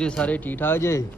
ਜੀ ਸਾਰੇ ਠੀਕ ਠਾਕ ਜੇ?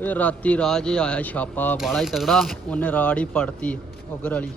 ਇਹ ਰਾਤੀ ਰਾਜ ਆਇਆ ਛਾਪਾ ਬਾਲਾ ਹੀ ਤਗੜਾ ਉਹਨੇ ਰਾੜ ਹੀ ਪੜਤੀ ਉਗਰ ਵਾਲੀ।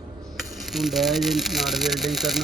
ਹੁਣ ਡੈ ਜੇ ਨਾੜ ਵੈਲਡਿੰਗ ਕਰਨ।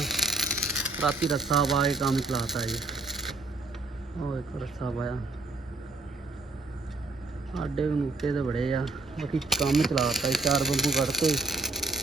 ਰਾਤੀ ਰੱਸਾ ਕੇ ਕੰਮ ਚਲਾਤਾ ਜੀ। ਉਹ ਇੱਕ ਰੱਸਾ ਪਾਇਆ। ਸਾਡੇ ਮੂਟੇ ਤੇ ਬੜੇ ਆ। ਬਾਕੀ ਕੰਮ ਚਲਾਤਾ ਜੀ ਚਾਰ ਬੰਬੂ ਕੱਢਤੇ।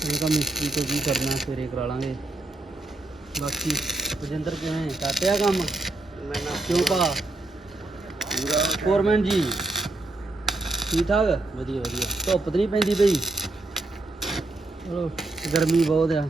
ਇਹ ਕੰਮ ਮਿਸਤਰੀ ਤੋਂ ਕੀ ਕਰਨਾ ਸਵੇਰੇ ਕਰਾ ਲਾਂਗੇ। ਬਾਕੀ ਰਜਿੰਦਰ ਕਿਵੇਂ? ਕਾਟਿਆ ਕੰਮ? ਮੈਂ ਨਾ ਕਿਉਂ ਭਾ? ਫੋਰਮੈਨ ਜੀ ਠੀਕ ਠਾਕ? ਵਧੀਆ ਵਧੀਆ। ਧੁੱਪ ਤਾਂ ਨਹੀਂ ਪੈਂਦੀ ਪਈ। ਚਲੋ ਗਰਮੀ ਬਹੁਤ ਆ।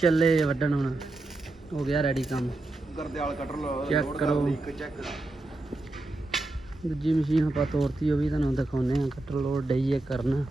ਚੱਲੇ ਵੱਢਣ ਹੁਣ। ਹੋ ਗਿਆ ਰੈਡੀ ਕੰਮ। ਗਰਦਿਆਲ ਕਟਰ ਲਓ ਚੈੱਕ ਕਰੋ ਦੂਜੀ ਮਸ਼ੀਨ ਆਪਾਂ ਤੋਰਤੀ ਉਹ ਵੀ ਤੁਹਾਨੂੰ ਦਿਖਾਉਨੇ ਆ ਕਟਰ ਲੋਡ ਡਈਏ ਕਰਨ।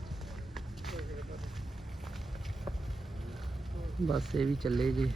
ਬਸ ਇਹ ਵੀ ਚੱਲੇ ਜੀ।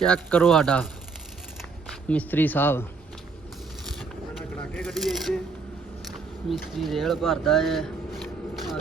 ਚੈੱਕ ਕਰੋ ਆਡਾ ਮਿਸਤਰੀ ਸਾਹਿਬ। ਮੈਂ ਕੜਾਕੇ ਗੱਡੀ ਆਈ ਜੇ ਮਿਸਤਰੀ ਰੇਲ ਭਰਦਾ ਹੈ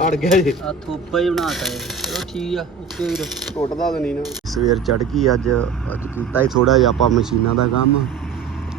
ਅੜ ਗਿਆ ਜੀ। ਆ ਥੋਪਾ ਹੀ ਬਣਾਤਾ ਹੈ ਚਲੋ ਠੀਕ ਆ ਓਕੇ ਵੀਰ ਟੁੱਟਦਾ ਤਾਂ ਨਹੀਂ ਨਾ। ਸਵੇਰ ਚੜ ਗਈ ਅੱਜ ਅੱਜ ਕੀਤਾ ਹੀ ਥੋੜਾ ਜਿਹਾ ਆਪਾਂ ਮਸ਼ੀਨਾਂ ਦਾ ਕੰਮ।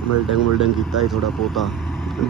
ਬਿਲਡਿੰਗ ਬਿਲਡਿੰਗ ਕੀਤਾ ਹੀ ਥੋੜਾ ਪੋਤਾ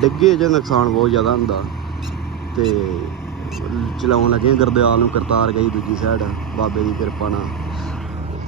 ਡਿੱਗੇ ਜੇ ਨੁਕਸਾਨ ਬਹੁਤ ਜ਼ਿਆਦਾ ਹੁੰਦਾ। ਤੇ ਚਲਾਉਣ ਲੱਗੇ ਗਰਦਿਆਲ ਨੂੰ ਕਰਤਾਰ ਗਈ ਦੂਜੀ ਸਾਈਡ ਬਾਬੇ ਦੀ ਕਿਰਪਾ ਨਾਲ।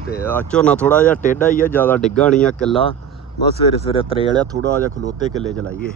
ਤੇ ਆ ਝੋਨਾ ਥੋੜਾ ਜਿਹਾ ਟੇਢਾ ਹੀ ਆ, ਜ਼ਿਆਦਾ ਡਿੱਗਾ ਨਹੀਂ ਆ ਕਿੱਲਾ। ਬਸ ਸਵੇਰੇ ਸਵੇਰੇ ਤਰੇਲ ਆ ਥੋੜਾ ਜਿਹਾ ਖਲੋਤੇ ਕਿੱਲੇ ਚਲਾਈਏ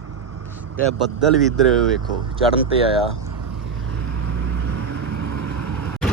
ਤੇ ਬੱਦਲ ਵੀ ਇੱਧਰ ਵੇਖੋ ਚੜਨ ਤੇ ਆਇਆ।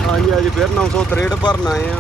ਹਾਂਜੀ, ਅੱਜ ਫਿਰ 963 ਭਰਨ ਆਏ ਆ।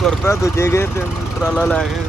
ਤੁਰ ਪਿਆ ਦੂਜੇ ਗਏ ਤੇ ਟਰਾਲਾ ਲੈ ਕੇ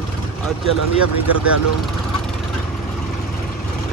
ਅੱਜ ਚੱਲਾਂ ਦੀ ਆਪਣੀ ਗਰਦਿਆਲੋ।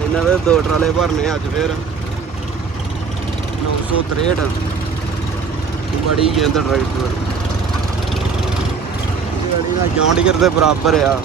ਇਹਨਾਂ ਦੇ ਦੋ ਟਰਾਲੇ ਭਰਨੇ ਅੱਜ ਫਿਰ। 963 ਬੜੀ ਜਿੰਦ ਟਰੈਕਟਰ ਗਾੜੀ ਦਾ ਜੌਂਡੀਅਰ ਦੇ ਬਰਾਬਰ ਆ।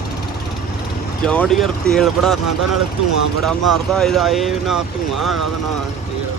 ਜੌਂਡੀਅਰ ਤੇਲ ਬੜਾ ਖਾਂਦਾ, ਨਾਲ ਧੂਆਂ ਬੜਾ ਮਾਰਦਾ, ਇਹਦਾ ਇਹ ਨਾ ਧੂਆਂ ਹੈਗਾ ਤੇ ਨਾ ਤੇਲ।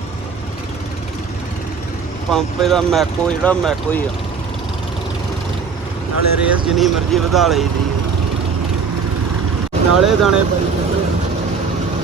ਪੰਪ ਇਹਦਾ ਮੈਕੋ, ਜਿਹੜਾ ਮੈਕੋ ਹੀ ਆ। ਨਾਲੇ ਰੇਸ ਜਿੰਨੀ ਮਰਜ਼ੀ ਵਧਾ ਲਈਦੀ ਨਾਲੇ ਦਾਣੇ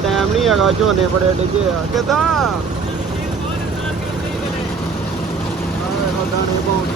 ਟਾਈਮ ਨਹੀਂ ਹੈਗਾ, ਝੋਨੇ ਬੜੇ ਡਿੱਗੇ ਆ। ਕਿਦਾਂ ਆ ਵੇਖੋ ਦਾਣੇ ਪਾਉਣ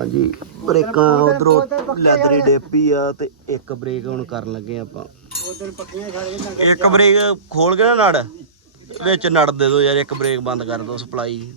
ਹਾਂਜੀ। ਬ੍ਰੇਕਾਂ ਉਧਰੋਂ ਲੈਦਰੀ ਡੇਪੀ ਆ ਤੇ ਇੱਕ ਬ੍ਰੇਕ ਹੁਣ ਕਰਨ ਲੱਗੇ ਆਪਾਂ। ਇੱਕ ਬ੍ਰੇਕ ਖੋਲ ਕੇ ਨਾ ਨੜ, ਵਿੱਚ ਨੜ ਦੇ ਦਿਓ ਯਾਰ, ਇੱਕ ਬ੍ਰੇਕ ਬੰਦ ਕਰ ਦਿਓ ਸਪਲਾਈ।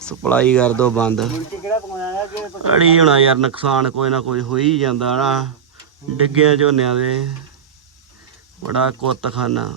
ਸਪਲਾਈ ਕਰ ਦਿਓ ਬੰਦ। ਅੜੀ ਹੋਣਾ ਯਾਰ, ਨੁਕਸਾਨ ਕੋਈ ਨਾ ਕੋਈ ਹੋ ਹੀ ਜਾਂਦਾ ਨਾ। ਡਿੱਗਿਆ ਝੋਨਿਆਂ ਦੇ। ਬੜਾ ਕੁੱਤਖਾਨਾ। ਖਾਨਾ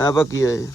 ਐ ਬੱਕੀ ਹੋਏ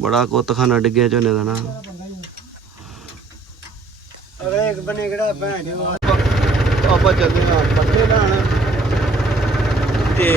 ਬੜਾ ਕੁੱਤ ਖਾਨਾ ਡਿੱਗਿਆ ਝੋਨੇ ਦਾ ਨਾ। ਅਰੇ ਇੱਕ ਬਨੇ ਕਿਹੜਾ ਭੈਣ ਜੋ ਆਪਾਂ ਚੱਲਦੇ ਹਾਂ ਪੱਠੇ ਲੈਣ। ਤੇ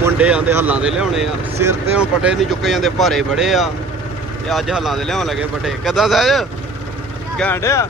ਮੁੰਡੇ ਆਂਦੇ ਹੱਲਾਂ ਦੇ ਲਿਆਉਣੇ ਆ। ਸਿਰ ਤੇ ਹੁਣ ਪੱਟੇ ਨਹੀਂ ਚੁੱਕੇ ਜਾਂਦੇ, ਭਾਰੇ ਬੜੇ ਆ। ਤੇ ਅੱਜ ਹੱਲਾਂ ਦੇ ਲਿਆਉਣ ਲੱਗੇ ਪੱਟੇ ਕਿੱਦਾਂ ਸਹਿਜ? ਘੈਂਟ ਆ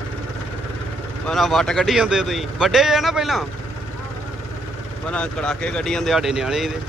ਮਨਾ ਵੱਟ ਕੱਢੀ ਜਾਂਦੇ ਤੁਸੀਂ। ਵੱਡੇ ਜੇ ਨਾ ਪਹਿਲਾਂ? ਮਨਾ ਕੜਾਕੇ ਕੱਢੀ ਜਾਂਦੇ ਸਾਡੇ ਨਿਆਣੇ ਦੇ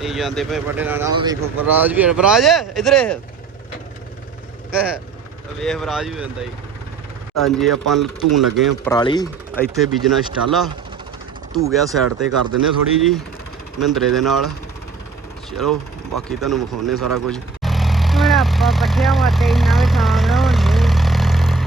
ਇਹ ਜਾਂਦੇ ਪਏ ਪੱਟੇ ਨਾਲ, ਆਹ ਵੇਖੋ ਬਰਾਜ ਵੀ ਬਰਾਜ ਇਧਰ ਵੇਖ। ਬਰਾਜ ਵੀ ਹੁੰਦਾ ਜੀ। ਹਾਂਜੀ, ਆਪਾਂ ਧੂਣ ਲੱਗੇ ਆ ਪਰਾਲੀ। ਇੱਥੇ ਬੀਜਣਾ ਸਟਾਲਾ। ਧੂ ਗਿਆ ਸਾਈਡ ਤੇ, ਕਰ ਦਿੰਨੇ ਥੋੜੀ ਜੀ ਮਹਿੰਦਰੇ ਦੇ ਨਾਲ। ਚਲੋ, ਬਾਕੀ ਤੁਹਾਨੂੰ ਵਿਖਾਉਨੇ ਸਾਰਾ ਕੁਝ। ਹੁਣ ਆਪਾਂ ਪੱਠਿਆਂ ਵਾਸਤੇ ਇੰਨਾ ਵੀ ਥਾਂ ਬਣਾਉਣੀ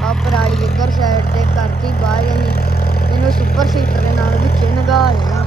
ਆ। ਪਰਾਲੀ ਇੱਧਰ ਸਾਈਡ ਤੇ ਕਰਤੀ ਬਾਹਰ ਅਸੀਂ ਇਹਨੂੰ ਸੁਪਰ ਸੀਟਰ ਦੇ ਨਾਲ ਵਿੱਚੇ ਨਗਾ ਲੈਣਾ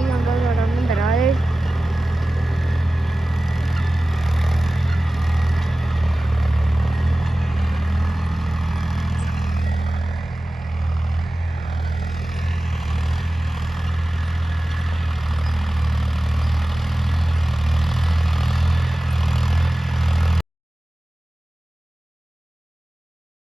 我想跟